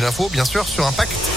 L'info, bien sûr, sur Impact.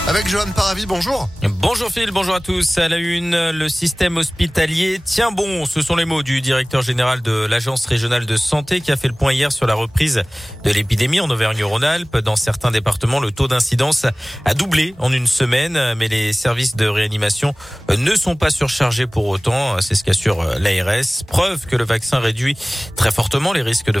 Avec Johan Paravi, bonjour. Bonjour Phil, bonjour à tous. À la une, le système hospitalier tient bon. Ce sont les mots du directeur général de l'Agence régionale de santé qui a fait le point hier sur la reprise de l'épidémie en Auvergne-Rhône-Alpes. Dans certains départements, le taux d'incidence a doublé en une semaine, mais les services de réanimation ne sont pas surchargés pour autant. C'est ce qu'assure l'ARS. Preuve que le vaccin réduit très fortement les risques de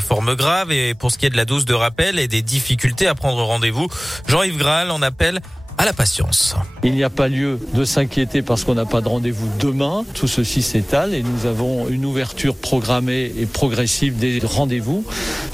formes graves. Et pour ce qui est de la dose de rappel et des difficultés à prendre rendez-vous, Jean-Yves Graal en appelle à la patience. Il n'y a pas lieu de s'inquiéter parce qu'on n'a pas de rendez-vous demain. Tout ceci s'étale et nous avons une ouverture programmée et progressive des rendez-vous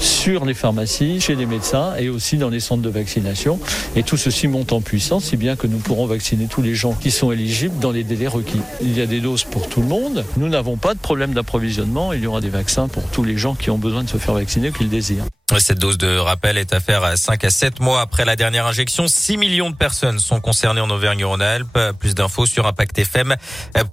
sur les pharmacies, chez les médecins et aussi dans les centres de vaccination. Et tout ceci monte en puissance, si bien que nous pourrons vacciner tous les gens qui sont éligibles dans les délais requis. Il y a des doses pour tout le monde. Nous n'avons pas de problème d'approvisionnement. Il y aura des vaccins pour tous les gens qui ont besoin de se faire vacciner, qui le désirent. Cette dose de rappel est à faire à 5 à 7 mois après la dernière injection. 6 millions de personnes sont concernées en Auvergne-Rhône-Alpes. Plus d'infos sur impactfm.fr.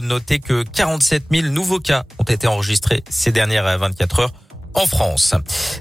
Notez que 47 000 nouveaux cas ont été enregistrés ces dernières 24 heures en France.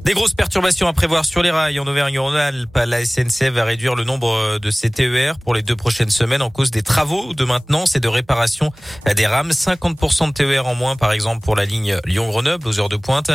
Des grosses perturbations à prévoir sur les rails en Auvergne-Rhône-Alpes. La SNCF va réduire le nombre de ses TER pour les deux prochaines semaines en cause des travaux de maintenance et de réparation des rames. 50% de TER en moins, par exemple, pour la ligne Lyon-Grenoble aux heures de pointe.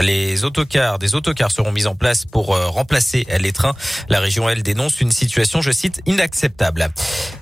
Les autocars, des autocars seront mis en place pour euh, remplacer les trains. La région, elle, dénonce une situation, je cite, inacceptable.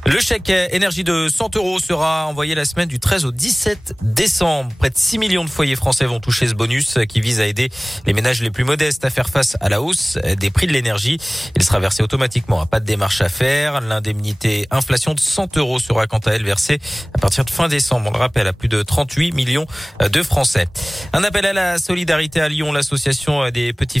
Le chèque énergie de 100 euros sera envoyé la semaine du 13 au 17 décembre. Près de 6 millions de foyers français vont toucher ce bonus qui vise à aider les ménages les plus modestes à faire face à la hausse des prix de l'énergie. Il sera versé automatiquement. Pas de démarche à faire. L'indemnité inflation de 100 euros sera quant à elle versée à partir de fin décembre. On le rappelle à plus de 38 millions de Français. Un appel à la solidarité à Lyon. L'association des petits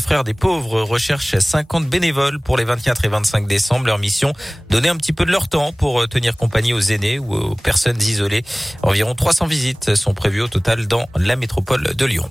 frères des pauvres recherche 50 bénévoles pour les 24 et 25 décembre. Leur mission, donner un petit peu de leur temps pour tenir compagnie aux aînés ou aux personnes isolées. Environ 300 visites sont prévues au total dans la métropole de Lyon.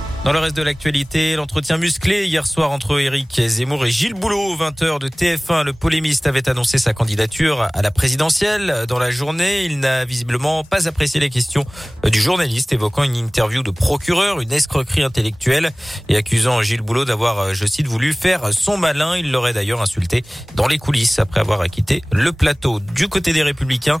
Dans le reste de l'actualité, l'entretien musclé hier soir entre Éric Zemmour et Gilles Boulot, 20h de TF1. Le polémiste avait annoncé sa candidature à la présidentielle. Dans la journée, il n'a visiblement pas apprécié les questions du journaliste évoquant une interview de procureur, une escroquerie intellectuelle et accusant Gilles Boulot d'avoir, je cite, voulu faire son malin. Il l'aurait d'ailleurs insulté dans les coulisses après avoir quitté le plateau. Du côté des Républicains,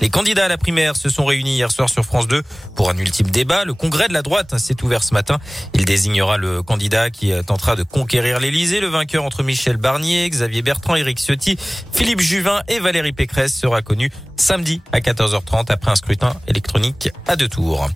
les candidats à la primaire se sont réunis hier soir sur France 2 pour un ultime débat. Le congrès de la droite s'est ouvert ce matin. Désignera le candidat qui tentera de conquérir l'Elysée. Le vainqueur entre Michel Barnier, Xavier Bertrand, Éric Ciotti, Philippe Juvin et Valérie Pécresse sera connu samedi à 14h30 après un scrutin électronique à deux tours.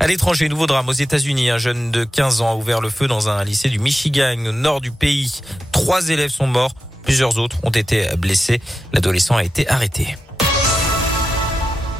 À l'étranger, nouveau drame aux États-Unis. Un jeune de 15 ans a ouvert le feu dans un lycée du Michigan, au nord du pays. Trois élèves sont morts. Plusieurs autres ont été blessés. L'adolescent a été arrêté.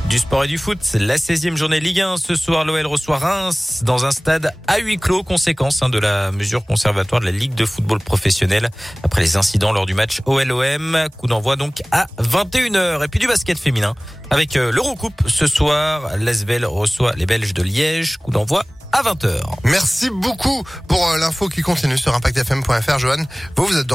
Du sport et du foot, la 16e journée Ligue 1. Ce soir, l'OL reçoit Reims dans un stade à huis clos, conséquence hein, de la mesure conservatoire de la Ligue de football professionnel après les incidents lors du match OLOM. Coup d'envoi donc à 21h. Et puis du basket féminin avec euh, l'Eurocoupe. Ce soir, l'Asvel reçoit les Belges de Liège. Coup d'envoi à 20h. Merci beaucoup pour euh, l'info qui continue sur impactfm.fr, Johan. Vous, vous êtes de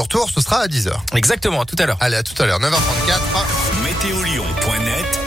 retour, ce sera à 10h. Exactement, à tout à l'heure. Allez, à tout à l'heure, 9h34. Météolion.net